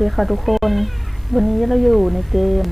ดีค่ะทุกคน วันนี้เราอยู่ในเกม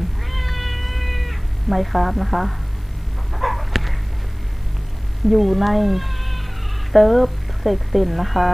Minecraft นะคะ อยู่ในเซิร์ฟเซกตินนะคะ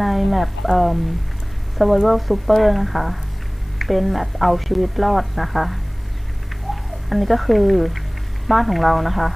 ในแมปเอ่อ Survival Super นะคะ เป็นแมปเอาชีวิตรอดนะคะ อันนี้ก็คือบ้านของเรานะคะ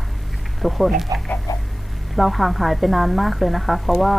ทุกคน เราห่างหายไปนานมากเลยนะคะ เพราะว่า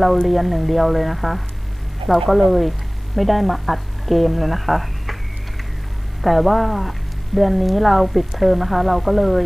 เราเรียนอย่งเดียวเลยนะคะ เราก็เลย ไม่ได้มาอัดเกมเลยนะคะ แต่ว่าเดือนนี้เราปิดเทอมนะคะ เราก็เลย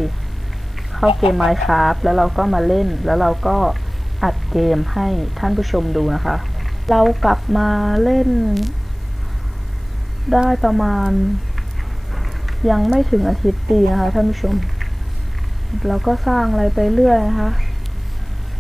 เข้าเกม Minecraft แล้วเราก็มาเล่นแล้วเราก็อัดเกมให้ท่านผู้ชมดูนะคะ เรากลับมาเล่น ได้ประมาณ ยังไม่ถึงอาทิตย์ดีนะคะท่านผู้ชม เราก็สร้างอะไรไปเรื่อยนะคะ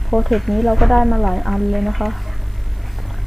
โปรเทคนี้เราก็ได้มาหลายอันเลยนะคะ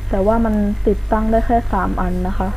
แต่ว่ามันติดตั้งได้แค่สามอันนะคะ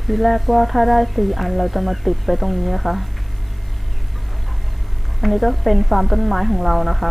ทีแรกว่าถ้าได้สี่อันเราจะมาติดไปตรงนี้นะคะ อันนี้ก็เป็นฟาร์มต้นไม้ของเรานะคะ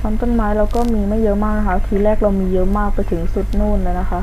ฟาร์มต้นไม้เราก็มีไม่เยอะมากนะคะ ทีแรกเรามีเยอะมากไปถึงสุดนู่นเลยนะคะ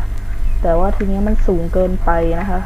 แต่ว่าทีนี้มันสูงเกินไปนะคะ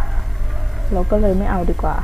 เราก็เลยไม่เอาดีกว่า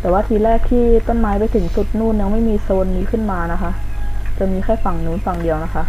แต่ว่าทีแรกที่ต้นไม้ไปถึงสุดนู่นยังไม่มีโซนนี้ขึ้นมานะคะ จะมีแค่ฝั่งนู้นฝั่งเดียวนะคะ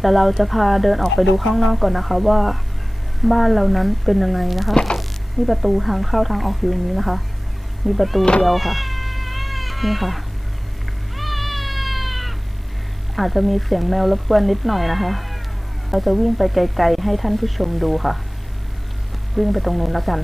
แต่เราจะพาเดินออกไปดูข้างนอกก่อนนะคะว่าบ้านเรานั้นเป็นยังไงนะคะ นี่ประตูทางเข้าทางออกอยู่อย่างนี้นะคะ มีประตูเดียวค่ะ นี่ค่ะ อาจจะมีเสียงแมวรบกวนนิดหน่อยนะคะ เราจะวิ่งไปไกล ๆ ให้ท่านผู้ชมดูค่ะ วิ่งไปตรงนู้นแล้วกัน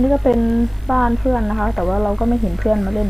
นี่ก็เป็นบ้านเพื่อนนะคะ แต่ว่าเราก็ไม่เห็นเพื่อนมาเล่น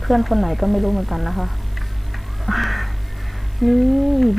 เพื่อนคนไหนก็ไม่รู้เหมือนกันนะคะ นี่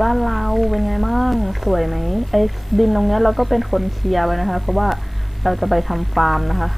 บ้านเราเป็นไงบ้างสวยไหมไอ้ดินตรงเนี้ยเราก็เป็นคนเคลียร์ไว้นะคะ เพราะว่าเราจะไปทำฟาร์มนะคะ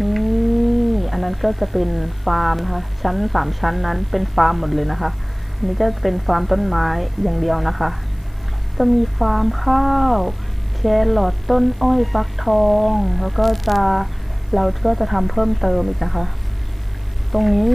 นี่อันนั้นก็จะเป็นฟาร์มนะคะ ชั้นสามชั้นนั้นเป็นฟาร์มหมดเลยนะคะอันนี้จะเป็นฟาร์มต้นไม้อย่างเดียวนะคะ จะมีฟาร์มข้าวแครอทต้นอ้อยฟักทอง แล้วก็จะเราก็จะทำเพิ่มเติมอีกนะคะ ตรงนี้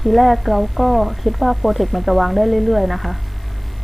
ทีแรกเราก็คิดว่าโปรเทคมันจะวางได้เรื่อย ๆ นะคะ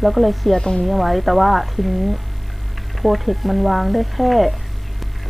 เราก็เลยเคลียร์ตรงนี้เอาไว้ แต่ว่าทีนี้โปรเทคมันวางได้แค่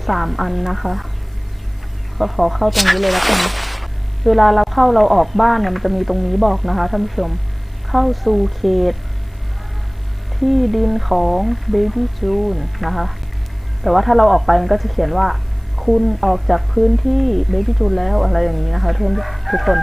สามอันนะคะก็ขอเข้าตรงนี้เลยแล้วกัน เวลาเราเข้าเราออกบ้านเนี่ยมันจะมีตรงนี้บอกนะคะท่านผู้ชม เข้าสู่เขต ที่ดินของ Baby June นะคะ แต่ว่าถ้าเราออกไปมันก็จะเขียนว่า คุณออกจากพื้นที่ Baby June แล้วอะไรอย่างนี้นะคะทุกทุกคน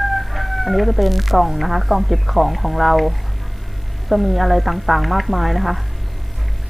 อันนี้ก็จะเป็นกล่องนะคะ กล่องเก็บของของเรา จะมีอะไรต่างๆมากมายนะคะ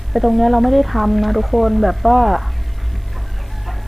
แต่ตรงเนี้ยเราไม่ได้ทำนะทุกคนแบบว่า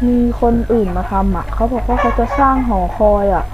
มีคนอื่นมาทำอะเขาบอกว่าเขาจะสร้างหอคอยอะ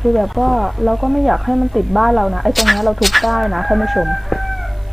คือแบบว่าเราก็ไม่อยากให้มันติดบ้านเรานะไอ้ตรงเนี้ยเราทุบได้นะท่านผู้ชม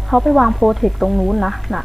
เขาไปวางโปรเทคตรงนู้นนะน่ะ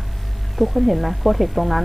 ทุกคนเห็นไหมโปรเทคตรงนั้น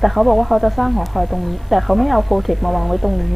แต่เขาบอกว่าเขาจะสร้างหอคอยตรงนี้ แต่เขาไม่เอาโปรเทคมาวางไว้ตรงนี้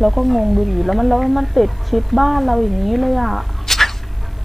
เราก็งงดูดิแล้วมันแล้วมันติดชิดบ้านเราอย่างนี้เลยอะ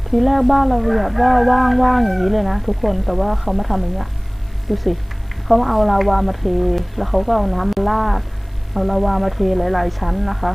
ทีแรกบ้านเราแบบว่าว่างๆอย่างนี้เลยนะทุกคนแต่ว่าเขามาทำอย่างเงี้ยดูสิเขามาเอาลาวามาเท แล้วเขาก็เอาน้ำมาราดเอาลาวามาเทหลาย ๆ ชั้นนะคะ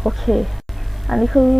โอเค อันนี้คือ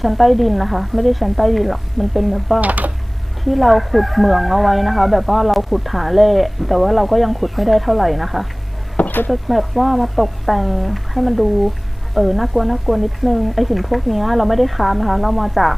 ชั้นใต้ดินนะคะ ไม่ได้ชั้นใต้ดินหรอกมันเป็นแบบว่า ที่เราขุดเหมืองเอาไว้นะคะ แบบว่าเราขุดหาแร่แต่ว่าเราก็ยังขุดไม่ได้เท่าไหร่นะคะก็จะแบบว่ามาตกแต่งให้มันดูเออน่ากลัวน่ากลัวนิดนึงไอหินพวกนี้เราไม่ได้ค้ามนะคะ เรามาจาก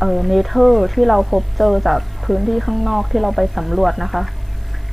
เออเนเธอร์ที่เราพบเจอจากพื้นที่ข้างนอกที่เราไปสำรวจนะคะ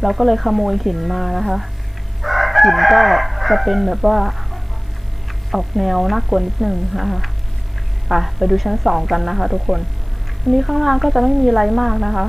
เราก็เลยขโมยหินมานะคะหินก็จะเป็นแบบว่าออกแนวน่ากลัวนิดนึงนะคะไปไปดูชั้นสองกันนะคะทุกคน อันนี้ข้างล่างก็จะไม่มีอะไรมากนะคะ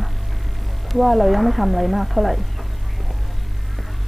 ว่าเรายังไม่ทำอะไรมากเท่าไหร่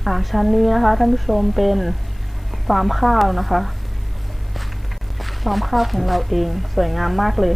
อ่าชั้นนี้นะคะท่านผู้ชมเป็นฟาร์มข้าวนะคะฟาร์มข้าวของเราเองสวยงามมากเลย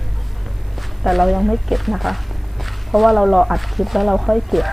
แต่เรายังไม่เก็บนะคะ เพราะว่าเรารออัดคลิปแล้วเราค่อยเก็บ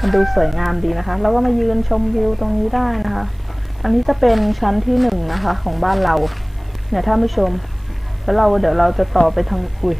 มันดูสวยงามดีนะคะเราก็มายืนชมวิวตรงนี้ได้นะคะ อันนี้จะเป็นชั้นที่หนึ่งนะคะของบ้านเรา เนี่ยท่านผู้ชม แล้วเราเดี๋ยวเราจะต่อไปทางอุ้ย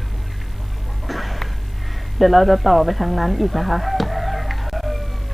เดี๋ยวเราจะต่อไปทางนั้นอีกนะคะ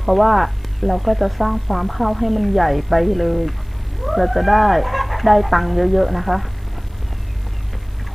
เพราะว่าเราก็จะสร้างฟาร์มข้าวให้มันใหญ่ไปเลย เราจะได้ได้ตังค์เยอะๆนะคะ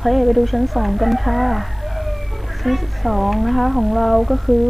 เฮ้ยไปดูชั้นสองกันค่ะชิ้นสองนะคะของเราก็คือ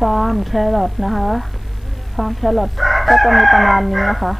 ฟาร์มแครอทนะคะ ฟาร์มแครอทก็จะมีประมาณนี้นะคะ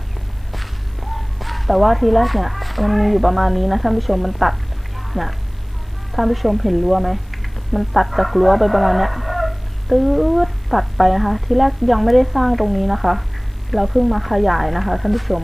แต่ว่าทีแรกเนี่ยมันมีอยู่ประมาณนี้นะท่านผู้ชมมันตัดเนี่ยท่านผู้ชมเห็นรั้วไหม มันตัดจากรั้วไปประมาณเนี้ยตืดตัดไปนะคะ ทีแรกยังไม่ได้สร้างตรงนี้นะคะ เราเพิ่งมาขยายนะคะท่านผู้ชม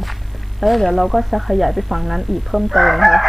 แล้วเดี๋ยวเราก็จะขยายไปฝั่งนั้นอีกเพิ่มเติมนะคะ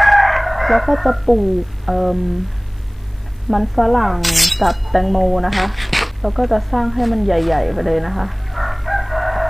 แล้วก็จะปลูกเอ่มมันฝรั่งกับแตงโมนะคะ เราก็จะสร้างให้มันใหญ่ ๆ ไปเลยนะคะ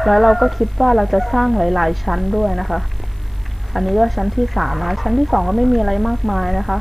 แล้วเราก็คิดว่าเราจะสร้างหลาย ๆ ชั้นด้วยนะคะ อันนี้ก็ชั้นที่สามนะชั้นที่สองก็ไม่มีอะไรมากมายนะคะ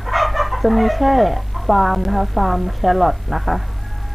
จะมีแค่ ฟาร์มนะคะ ฟาร์มแครอทนะคะ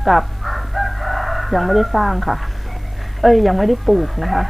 กับยังไม่ได้สร้างค่ะ เอ้ยยังไม่ได้ปลูกนะคะ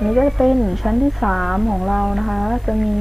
นนี้ก็จะเป็นชั้นที่สามของเรานะคะ จะมี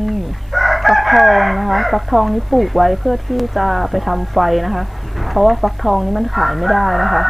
ฟักทองนะคะ ฟักทองนี้ปลูกไว้เพื่อที่จะไปทำไฟนะคะ เพราะว่าฟักทองนี้มันขายไม่ได้นะคะ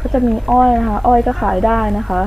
ก็จะมีอ้อยนะคะ อ้อยก็ขายได้นะคะ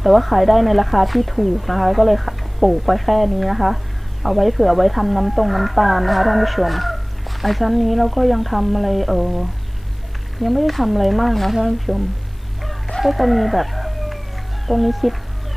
แต่ว่าขายได้ในราคาที่ถูกนะคะ ก็เลยปลูกไว้แค่นี้นะคะ เอาไว้เผื่อไว้ทำน้ำตรงน้ำตาลนะคะท่านผู้ชม ไอชั้นนี้เราก็ยังทำอะไรเออ ยังไม่ได้ทำอะไรมากนะท่านผู้ชม ก็จะมีแบบ ตรงนี้คิด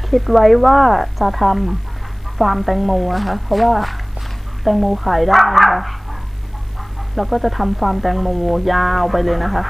คิดไว้ว่าจะทำฟาร์มแตงโมนะคะ เพราะว่าแตงโมขายได้นะคะแล้วก็จะทำฟาร์มแตงโมยาวไปเลยนะคะ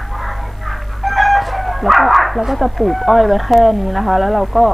แล้วก็แล้วก็จะปลูกอ้อยไว้แค่นี้นะคะ แล้วเราก็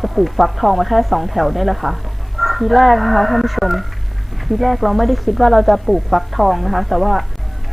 จะปลูกฟักทองไว้แค่สองแถวนี่แหละค่ะ ทีแรกนะคะท่านผู้ชม ทีแรกเราไม่ได้คิดว่าเราจะปลูกฟักทองนะคะ แต่ว่า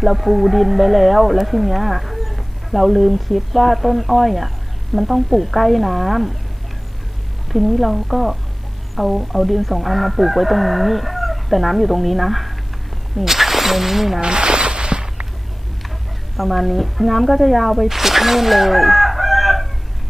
เราปูดินไปแล้ว แล้วทีเนี้ยเราลืมคิดว่าต้นอ้อยอะ มันต้องปลูกใกล้น้ำทีนี้เราก็เอาเอาดินสองอันมาปลูกไว้ตรงนี้ แต่น้ำอยู่ตรงนี้นะนี่ในนี้มีน้ำประมาณนี้น้ำก็จะยาวไปสุดนู่นเลย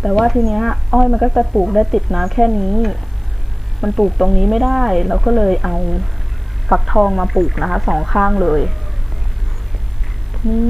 แต่ว่าทีเนี้ย อ้อยมันก็จะปลูกได้ติดน้ำแค่นี้ มันปลูกตรงนี้ไม่ได้ เราก็เลยเอา ฟักทองมาปลูกนะคะสองข้างเลย นี่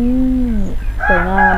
สวยงาม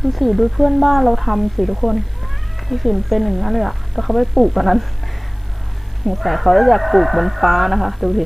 ดูสิดูเพื่อนบ้านเราทำสิทุกคนดูสิเป็นอย่างนั้นเลยอะแต่เขาไปปลูกกันนั้นสงสัยเขาอยากปลูกบนฟ้านะคะ ดูสิ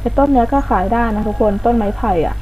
ไอ้ต้นเนี้ยก็ขายได้นะทุกคนต้นไม้ไผ่อะ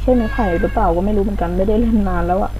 ใช่ไม้ไผ่หรือเปล่าก็ไม่รู้เหมือนกันไม่ได้เล่นนานแล้วอะ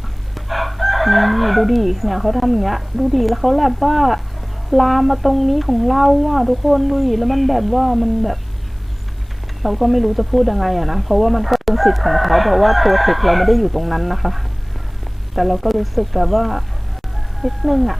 นี่ดูดิเนี่ยเขาทำอย่างเงี้ย ดูดิแล้วเขาแบบว่าลามมาตรงนี้ของเราอะทุกคนดูดิแล้วมันแบบว่ามันแบบ เราก็ไม่รู้จะพูดยังไงอะนะเพราะว่ามันก็เป็นสิทธิ์ของเขาเพราะว่าตัวเทคเราไม่ได้อยู่ตรงนั้นนะคะ แต่เราก็รู้สึกแบบว่านิดนึงอะ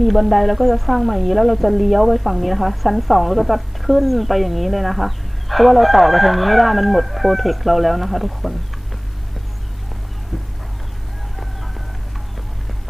มีบันไดแล้วก็จะสร้างมาอย่างนี้แล้วเราจะเลี้ยวไปฝั่งนี้นะคะ ชั้นสองแล้วก็จะขึ้นไปอย่างนี้เลยนะคะ เพราะว่าเราต่อไปทางนี้ไม่ได้มันหมดโปรเทคเราแล้วนะคะ ทุกคน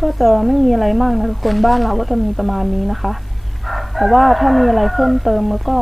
ก็จะไม่มีอะไรมากนะทุกคนบ้านเราก็จะมีประมาณนี้นะคะ แต่ว่าถ้ามีอะไรเพิ่มเติมแล้วก็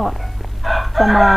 จะมา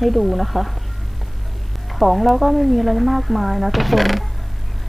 ให้ดูนะคะ ของเราก็ไม่มีอะไรมากมายนะทุกคน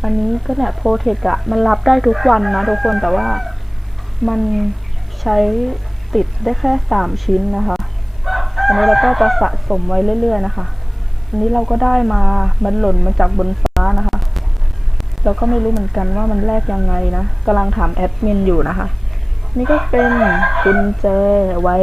อันนี้ก็เนี่ยโปรเทคอะมันรับได้ทุกวันนะทุกคนแต่ว่ามันใช้ติดได้แค่สามชิ้นนะคะ อันนี้เราก็จะสะสมไว้เรื่อย ๆ นะคะ อันนี้เราก็ได้มา มันหล่นมาจากบนฟ้านะคะ เราก็ไม่รู้เหมือนกันว่ามันแลกยังไงนะกำลังถามแอดมินอยู่นะคะ นี่ก็เป็นกุญแจไว้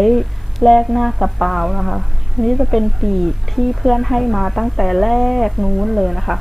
แลกหน้ากระเป๋านะคะ นนี้จะเป็นปีกที่เพื่อนให้มาตั้งแต่แรกนู้นเลยนะคะ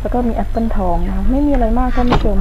แล้วก็มีแอปเปิลทองนะไม่มีอะไรมากท่านผู้ชม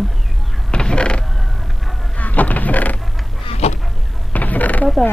ก็จะ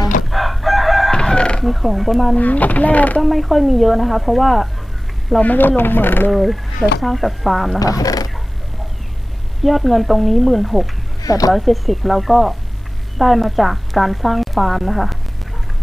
มีของประมาณนี้แรกก็ไม่ค่อยมีเยอะนะคะ เพราะว่าเราไม่ได้ลงเหมืองเลยเราสร้างจากฟาร์มนะคะ ยอดเงินตรงนี้หมื่นหกแปดร้อยเจ็ดสิบเราก็ได้มาจากการสร้างฟาร์มนะคะ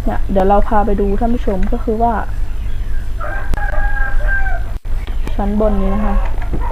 เนี่ยเดี๋ยวเราพาไปดูท่านผู้ชมก็คือว่า ชั้นบนนี้นะคะ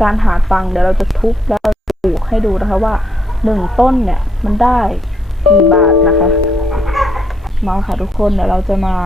การหาตังเดี๋ยวเราจะทุบแล้วปลูกให้ดูนะคะว่าหนึ่งต้นเนี่ยมันได้กี่บาทนะคะมาค่ะทุกคนเดี๋ยวเราจะมา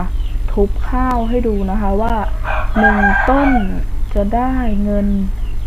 ทุบข้าวให้ดูนะคะว่าหนึ่งต้นจะได้เงิน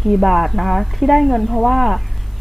กี่บาทนะคะ ที่ได้เงินเพราะว่า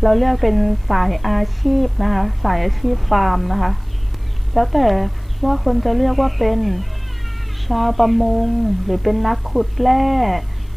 เราเรียกเป็นสายอาชีพนะคะ สายอาชีพฟาร์มนะคะ แล้วแต่ ว่าคนจะเรียกว่าเป็นชาวประมง หรือเป็นนักขุดแร่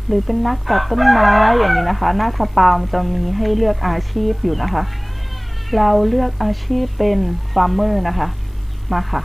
หรือเป็นนักตัดต้นไม้อย่างนี้นะคะ หน้าสปามจะมีให้เลือกอาชีพอยู่นะคะ เราเลือกอาชีพเป็นฟาร์มเมอร์นะคะ มาค่ะ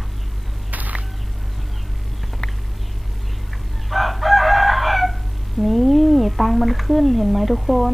นี่ตังค์มันขึ้นเห็นไหมทุกคน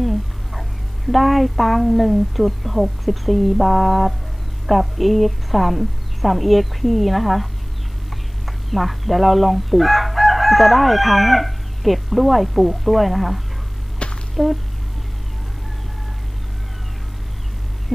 ได้ตังหนึ่งจุดหกสิบสี่บาท กับ EX สาม สาม EXP นะคะ มา เดี๋ยวเราลองปลูก จะได้ทั้งเก็บด้วยปลูกด้วยนะคะตึ๊ด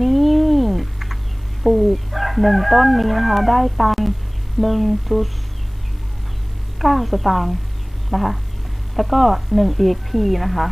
นี่ปลูกหนึ่งต้นนี้นะคะ ได้ตังหนึ่งจุดเก้าสตางค์นะคะ แล้วก็หนึ่ง EXP นะคะ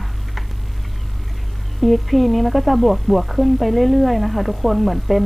EXP นี้มันก็จะบวกบวกขึ้นไปเรื่อยๆนะคะ ทุกคนเหมือนเป็น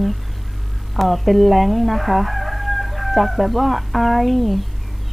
เอ่อเป็นแรงนะคะ จากแบบว่า I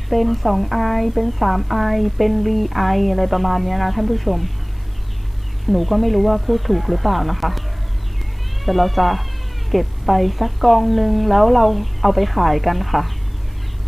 เป็น 2i เป็น 3i เป็น vi อะไรประมาณนี้นะท่านผู้ชม หนูก็ไม่รู้ว่าพูดถูกหรือเปล่านะคะแต่เราจะเก็บไปสักกองหนึ่งแล้วเราเอาไปขายกันค่ะ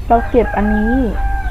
เราเก็บอันนี้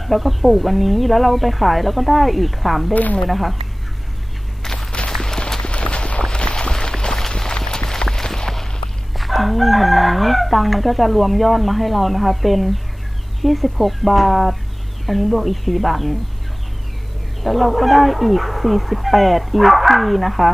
แล้วก็ปลูกอันนี้แล้วเราไปขายแล้วก็ได้อีกสามเด้งเลยนะคะ นี่เห็นไหมตังมันก็จะรวมยอดมาให้เรานะคะ เป็น 26 บาท อันนี้บวกอีก 4 บาท แล้วเราก็ได้อีก 48 EXP นะคะ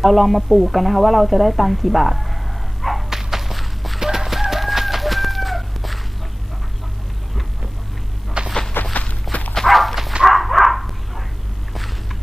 เราลองมาปลูกกันนะคะ ว่าเราจะได้ตังกี่บาท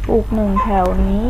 ปลูกหนึ่งแถวนี้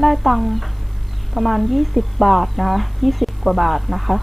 ได้ตังค์ประมาณ 20 บาทนะ 20 กว่าบาทนะคะ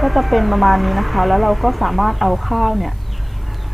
ก็จะเป็นประมาณนี้นะคะ แล้วเราก็สามารถเอาข้าวเนี่ย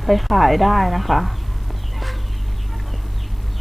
ไปขายได้นะคะ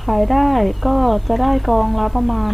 ขายได้ก็จะได้กองละประมาณ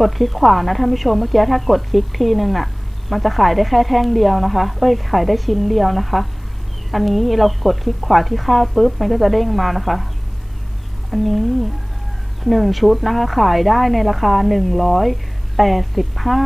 กดคลิกขวานะท่านผู้ชมเมื่อกี้ถ้ากดคลิกทีนึงอะ่ะ มันจะขายได้แค่แท่งเดียวนะคะ เอ้ย ขายได้ชิ้นเดียวนะคะ อันนี้เรากดคลิกขวาที่ข้าวปุ๊บ มันก็จะเด้งมานะคะ อันนี้หนึ่งชุดนะคะ ขายได้ในราคาหนึ่งร้อยแปดสิบห้า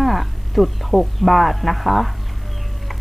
จุดหกบาทนะคะ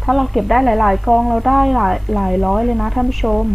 ถ้าเราเก็บได้หลาย ๆ กองเราได้หลายหลายร้อยเลยนะท่านผู้ชม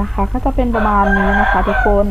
นะคะ ก็จะเป็นประมาณนี้นะคะ ทุกคน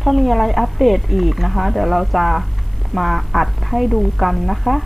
ถ้ามีอะไรอัปเดตอีกนะคะ เดี๋ยวเราจะมาอัดให้ดูกันนะคะ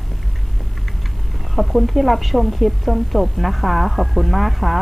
ขอบคุณที่รับชมคลิปจนจบนะคะ ขอบคุณมากค่ะ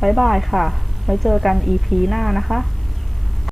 บ๊ายบายค่ะ ไว้เจอกัน EP หน้านะคะ